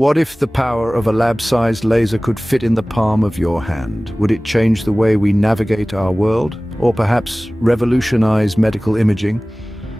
What if the power of a lab-sized laser could fit in the palm of your hand? Would it change the way we navigate our world? Or perhaps revolutionize medical imaging?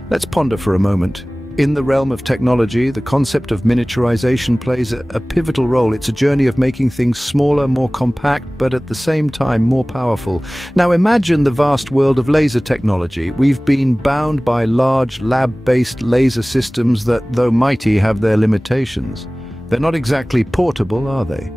Let's ponder for a moment. In the realm of technology, the concept of miniaturization plays a, a, pivotal role. It's a journey of making things smaller, more compact, but at the same time more powerful. Now imagine the vast world of laser technology. We've been bound by large lab-based laser systems that, though mighty, have their limitations. They're not exactly portable, are they?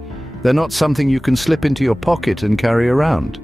They're not something you can slip into your pocket and carry around.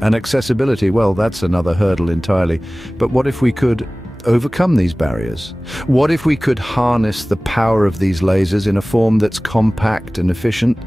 And accessibility, well, that's another hurdle entirely. But what if we could overcome these barriers? What if we could harness the power of these lasers in a form that's compact and efficient?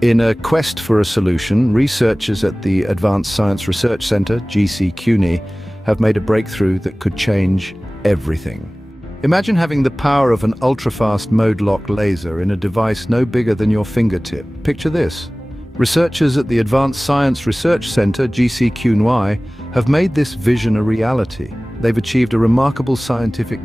In a quest for a solution, researchers at the Advanced Science Research Center, GC CUNY, have made a breakthrough that could change everything. Imagine having the power of an ultra-fast mode lock laser in a device no bigger than your fingertip. Picture this. Researchers at the Advanced Science Research Center, GC CUNY, have made this vision a reality. They've achieved a remarkable scientific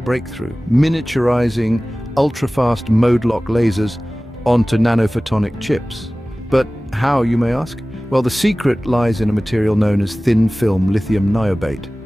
breakthrough, miniaturizing ultra-fast mode lock lasers onto nanophotonic chips. But how, you may ask? Well, the secret lies in a material known as thin film lithium niobate.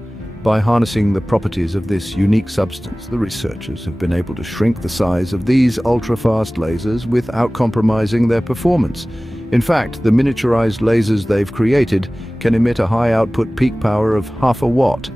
By harnessing the properties of this unique substance, the researchers have been able to shrink the size of these ultra-fast lasers without compromising their performance. In fact, the miniaturized lasers they've created can emit a high output peak power of half a watt.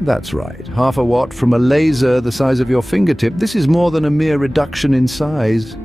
That's right, half a watt from a laser the size of your fingertip. This is more than a mere reduction in size.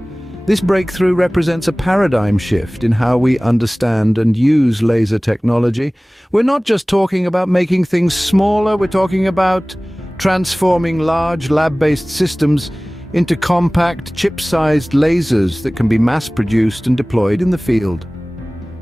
This breakthrough represents a paradigm shift in how we understand and use laser technology. We're not just talking about making things smaller, we're talking about transforming large lab-based systems into compact, chip-sized lasers that can be mass-produced and deployed in the field.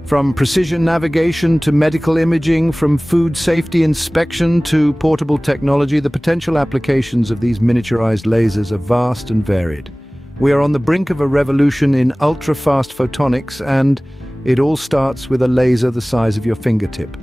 From precision navigation to medical imaging, from food safety inspection to portable technology, the potential applications of these miniaturized lasers are vast and varied. We are on the brink of a revolution in ultra-fast photonics and it all starts with a laser the size of your fingertip.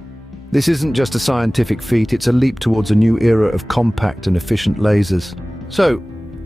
This isn't just a scientific feat, it's a leap towards a new era of compact and efficient lasers. So,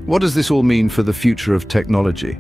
what does this all mean for the future of technology?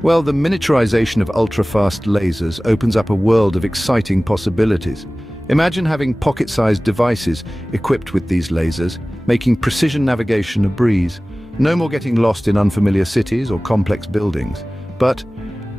Well, the miniaturization of ultra-fast lasers opens up a world of exciting possibilities. Imagine having pocket-sized devices equipped with these lasers, making precision navigation a breeze. No more getting lost in unfamiliar cities or complex buildings. But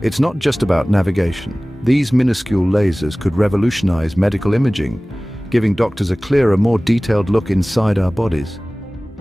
it's not just about navigation. These minuscule lasers could revolutionize medical imaging, giving doctors a clearer, more detailed look inside our bodies,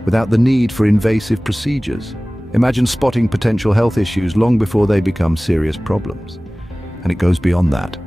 without the need for invasive procedures. Imagine spotting potential health issues long before they become serious problems. And it goes beyond that.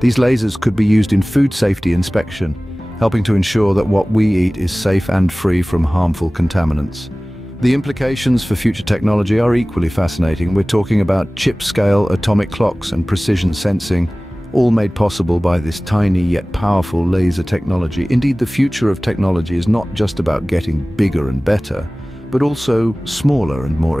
These lasers could be used in food safety inspection, helping to ensure that what we eat is safe and free from harmful contaminants. The implications for future technology are equally fascinating. We're talking about chip-scale atomic clocks and precision sensing, all made possible by this tiny yet powerful laser technology. Indeed, the future of technology is not just about getting bigger and better, but also smaller and more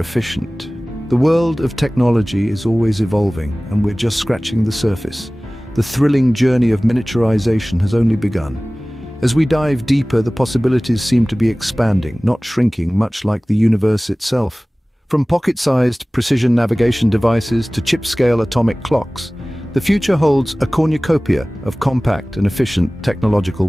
efficient. The world of technology is always evolving, and we're just scratching the surface. The thrilling journey of miniaturization has only begun. As we dive deeper, the possibilities seem to be expanding, not shrinking, much like the universe itself. From pocket-sized precision navigation devices to chip-scale atomic clocks, the future holds a cornucopia of compact and efficient technological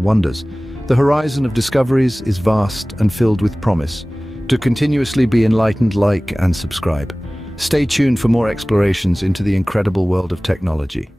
wonders. The horizon of discoveries is vast and filled with promise. To continuously be enlightened, like and subscribe. Stay tuned for more explorations into the incredible world of technology.